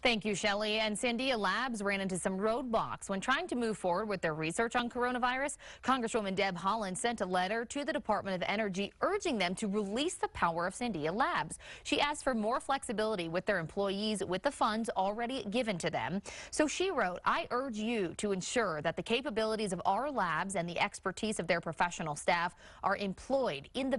Thank you, Shelley. And Sandia Labs ran into some roadblocks when trying to move forward with their research on coronavirus. Congresswoman Deb Haaland sent a letter to the Department of Energy urging them to release the power of Sandia Labs. She asked for more flexibility with their employees with the funds already given to them. So she wrote, I urge you to ensure that the capabilities of our labs and the expertise of their professional staff are employed in the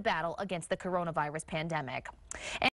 battle against the coronavirus pandemic. And